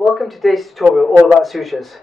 Welcome to today's tutorial all about sutures.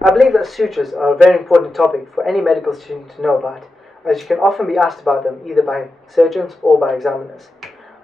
I believe that sutures are a very important topic for any medical student to know about, as you can often be asked about them either by surgeons or by examiners.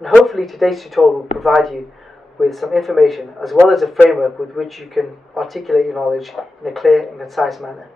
And hopefully today's tutorial will provide you with some information as well as a framework with which you can articulate your knowledge in a clear and concise manner.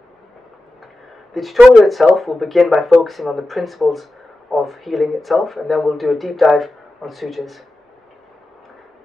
The tutorial itself will begin by focusing on the principles of healing itself and then we'll do a deep dive on sutures.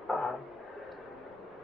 Um,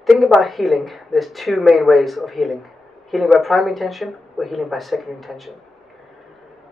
think about healing, there's two main ways of healing. Healing by primary intention or healing by secondary intention.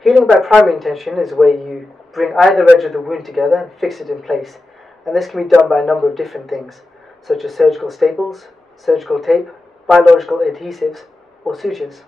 Healing by primary intention is where you bring either edge of the wound together and fix it in place. And this can be done by a number of different things, such as surgical staples, surgical tape, biological adhesives, or sutures.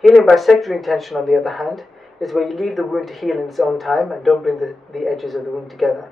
Healing by secondary intention, on the other hand, is where you leave the wound to heal in its own time and don't bring the, the edges of the wound together.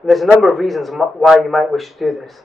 And there's a number of reasons why you might wish to do this.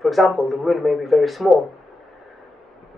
For example, the wound may be very small.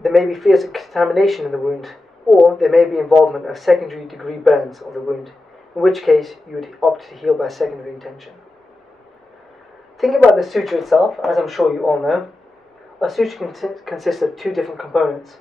There may be fears of contamination in the wound, or there may be involvement of secondary degree burns of the wound, in which case you would opt to heal by secondary intention. Think about the suture itself, as I'm sure you all know. A suture consists of two different components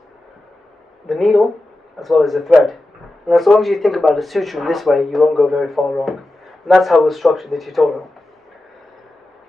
the needle as well as the thread. And as long as you think about the suture in this way, you won't go very far wrong. And that's how we'll structure the tutorial.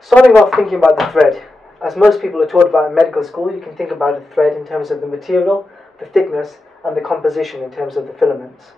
Starting off thinking about the thread. As most people are taught about in medical school, you can think about a thread in terms of the material, the thickness, and the composition in terms of the filaments.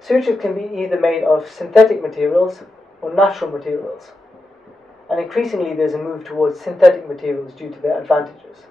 Sutures can be either made of synthetic materials or natural materials, and increasingly there's a move towards synthetic materials due to their advantages.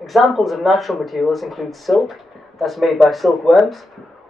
Examples of natural materials include silk, that's made by silkworms,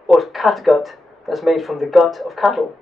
or catgut, that's made from the gut of cattle.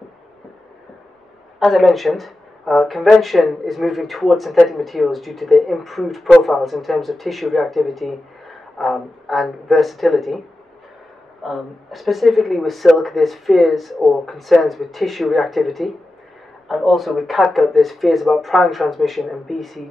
As I mentioned, uh, convention is moving towards synthetic materials due to their improved profiles in terms of tissue reactivity um, and versatility. Um, specifically with silk, there's fears or concerns with tissue reactivity, and also with catgut, there's fears about prion transmission and BC,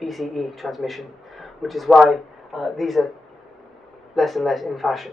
BSE transmission, which is why uh, these are less and less in fashion.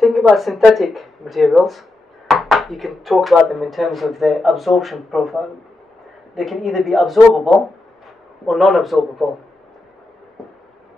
Thinking about synthetic materials, you can talk about them in terms of their absorption profile. They can either be absorbable or non-absorbable.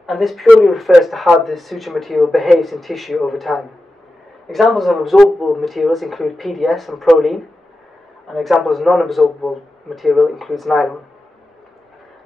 And this purely refers to how the suture material behaves in tissue over time. Examples of absorbable materials include PDS and Prolene, and examples of non-absorbable material includes nylon.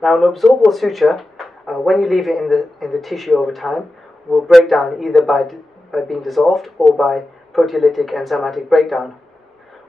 Now, an absorbable suture, uh, when you leave it in the in the tissue over time, will break down either by by being dissolved or by proteolytic enzymatic breakdown.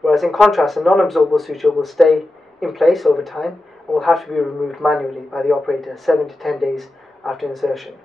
Whereas in contrast, a non-absorbable suture will stay in place over time and will have to be removed manually by the operator 7 to 10 days after insertion.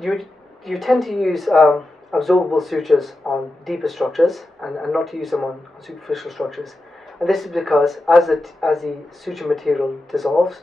You, you tend to use um, absorbable sutures on deeper structures and, and not to use them on, superficial structures. And this is because as the, as the suture material dissolves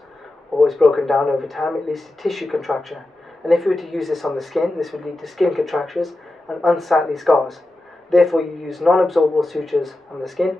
or is broken down over time, it leads to tissue contraction. And if you were to use this on the skin, this would lead to skin contractures and unsightly scars. Therefore, you use non-absorbable sutures on the skin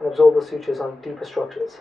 and absorbable sutures on deeper structures.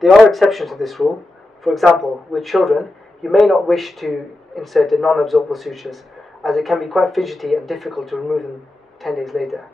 There are exceptions to this rule. For example, with children, you may not wish to insert the non-absorbable sutures as it can be quite fidgety and difficult to remove them 10 days later.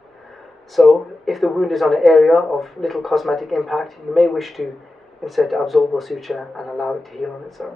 So, if the wound is on an area of little cosmetic impact, you may wish to insert the absorbable suture and allow it to heal on its own.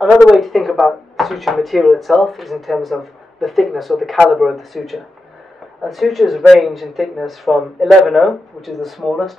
Another way to think about suture material itself is in terms of the thickness or the caliber of the suture. And sutures range in thickness from 11.0, which is the smallest,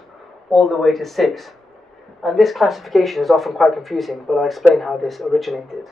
all the way to 6. And this classification is often quite confusing, but I'll explain how this originated.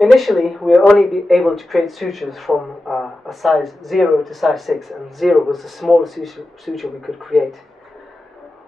Initially, we were only able to create sutures from uh, a size 0 to size 6, and 0 was the smallest suture we could create.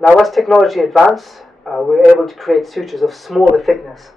Now, as technology advanced, uh, we were able to create sutures of smaller thickness,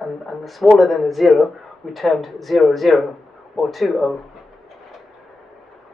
and, and the smaller than a 0 we termed 0, 0 or two o.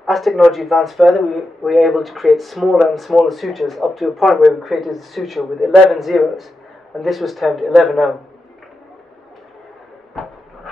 As technology advanced further, we, we were able to create smaller and smaller sutures up to a point where we created a suture with 11 zeros, and this was termed 11O.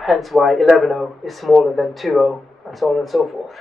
Hence why 11, 0 is smaller than 2, 0, and so on and so forth.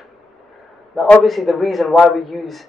Now, obviously, the reason why we use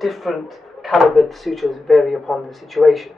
different calibered sutures vary upon the situation.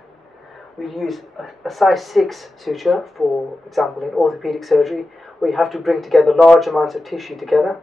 we use a, size 6 suture, for example, in orthopedic surgery, where you have to bring together large amounts of tissue together,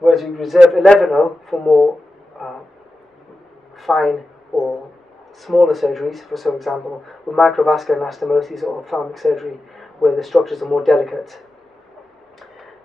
whereas we reserve 11O for more uh, fine or smaller surgeries, for so example, with microvascular anastomosis or ophthalmic surgery, where the structures are more delicate.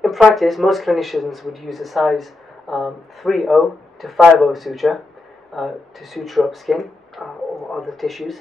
In practice, most clinicians would use a size um, 3O to 5O suture uh, to suture up skin uh, or other tissues.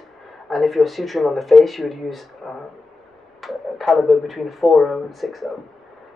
And if you're suturing on the face, you would use uh, a caliber between 4O and 6O.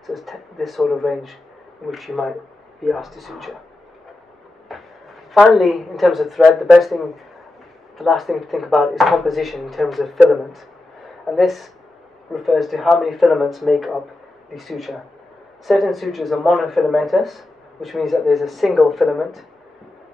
So it's this sort of range in which you might be asked to suture. Finally, in terms of thread, the best thing, the last thing to think about is composition in terms of filament. And this refers to how many filaments make up the suture. Certain sutures are monofilamentous, which means that there's a single filament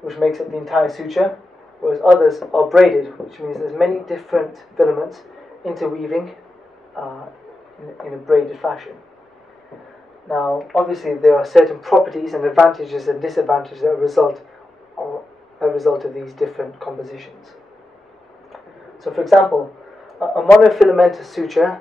which makes up the entire suture, whereas others are braided, which means there's many different filaments interweaving uh, in, in a braided fashion. Now, obviously, there are certain properties and advantages and disadvantages that result or a result of these different compositions. So, for example, a, monofilamentous suture,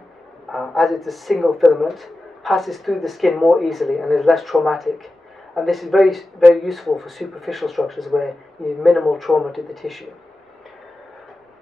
uh, as it's a single filament, passes through the skin more easily and is less traumatic. And this is very, very useful for superficial structures where you need minimal trauma to the tissue.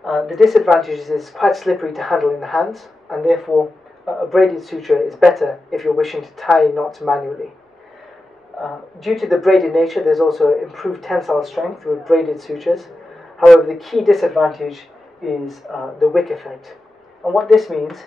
Uh, the disadvantage is it's quite slippery to handle in the hands, and therefore a braided suture is better if you're wishing to tie knots manually. Uh, due to the braided nature, there's also improved tensile strength with braided sutures. However, the key disadvantage is uh, the wick effect. And what this means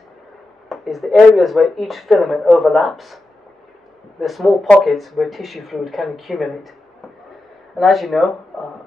is the areas where each filament overlaps, the small pockets where tissue fluid can accumulate. And as you know, uh,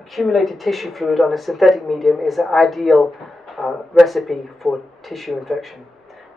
accumulated tissue fluid on a synthetic medium is an ideal uh, recipe for tissue infection,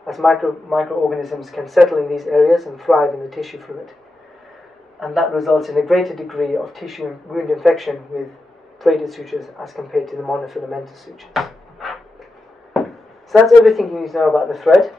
as micro microorganisms can settle in these areas and thrive in the tissue fluid and that results in a greater degree of tissue wound infection with braided sutures as compared to the monofilamentous sutures. So that's everything you need to know about the thread.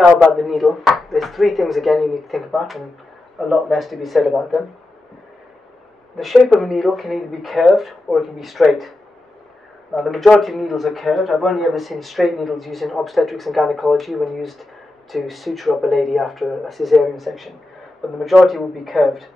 Now about the needle, there's three things again you need to think about and a lot less to be said about them. The shape of a needle can either be curved or it can be straight. Now the majority of needles are curved. I've only ever seen straight needles used in obstetrics and gynecology when used to suture up a lady after a cesarean section, but the majority will be curved.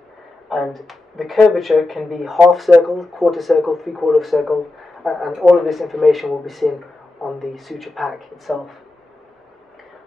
And the curvature can be half circle, quarter circle, three quarter circle, and all of this information will be seen on the suture pack itself.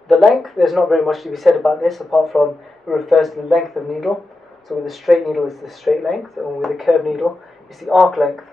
The length, there's not very much to be said about this apart from it refers to the length of needle. So with a straight needle it's the straight length, and with a curved needle it's the arc length.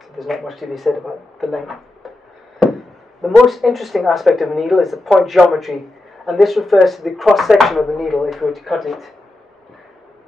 So there's not much to be said about the length. The most interesting aspect of a needle is the point geometry, and this refers to the cross section of the needle if you were to cut it.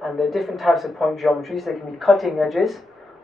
And there are different types of point geometries. There can be cutting edges,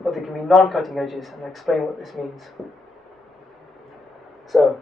or there can be non-cutting edges, and I'll explain what this means. So,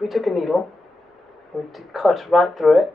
we took a needle, we to cut right through it,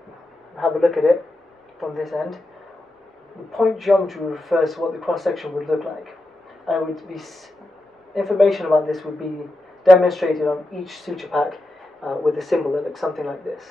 and have a look at it from this end, the point geometry refers to what the cross section would look like. And would be information about this would be demonstrated on each suture pack uh, with a symbol that looks something like this.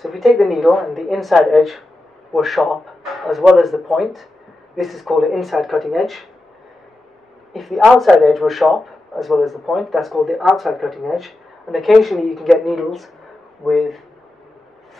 So if we take the needle and the inside edge was sharp as well as the point, this is called an inside cutting edge. If the outside edge was sharp as well as the point, that's called the outside cutting edge. And occasionally you can get needles with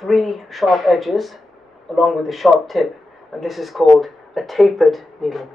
three sharp edges along with a sharp tip, and this is called a tapered needle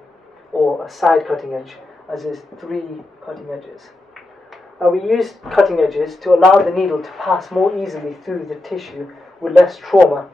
or a side cutting edge, as is three cutting edges and we use cutting edges to allow the needle to pass more easily through the tissue with less trauma.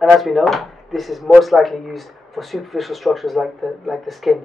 And as we know, this is most likely used for superficial structures like the, like the skin,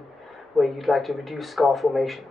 where you'd like to reduce scar formation.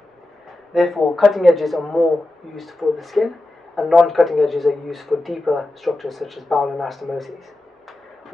Therefore, cutting edges are more used for the skin, and non-cutting edges are used for deeper structures such as bowel anastomoses.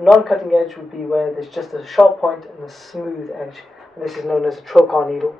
Non-cutting edge would be where there's just a sharp point and a smooth edge, and this is known as a trocar needle.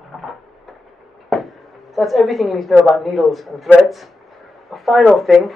So that's everything you need to know about needles and threads. A final thing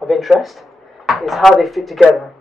of interest is how they fit together.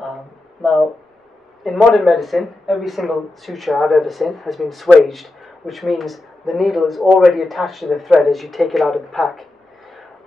Um, now, in modern medicine, every single suture I've ever seen has been swaged, which means the needle is already attached to the thread as you take it out of the pack.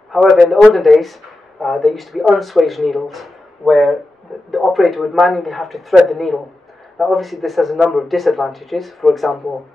However, in the olden days, uh, there used to be unswaged needles where the, operator would manually have to thread the needle. Now, obviously, this has a number of disadvantages. For example,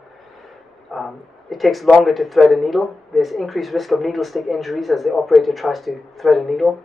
Um, it takes longer to thread a needle. There's increased risk of needle stick injuries as the operator tries to thread a needle.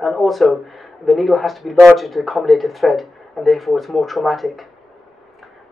And also, the needle has to be larger to accommodate a thread, and therefore it's more traumatic.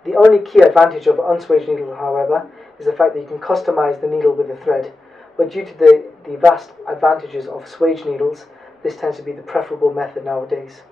The only key advantage of unswaged needle, however, is the fact that you can customize the needle with the thread. But due to the, the vast advantages of swage needles, this tends to be the preferable method nowadays.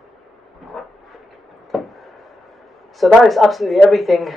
So that is absolutely everything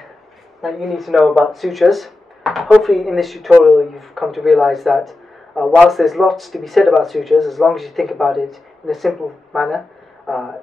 that you need to know about sutures. Hopefully in this tutorial you've come to realize that uh, whilst there's lots to be said about sutures, as long as you think about it in a simple manner, uh,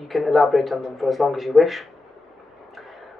you can elaborate on them for as long as you wish.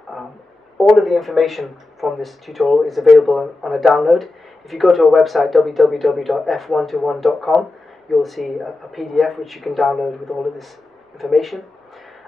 Um, all of the information from this tutorial is available on, a download. If you go to our website www.f1toOne.com, you'll see a, a, PDF which you can download with all of this information.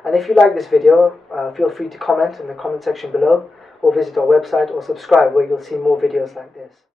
And if you like this video, uh, feel free to comment in the comment section below, or visit our website or subscribe where you'll see more videos like this.